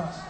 más.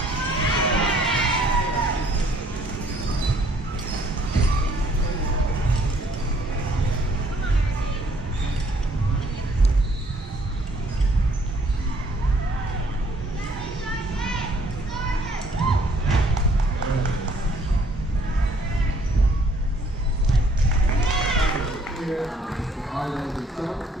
네, 아이가 있죠.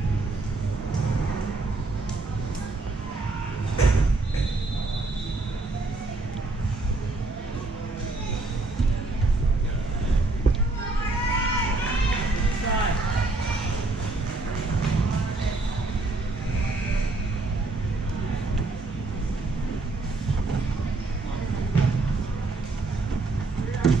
Here,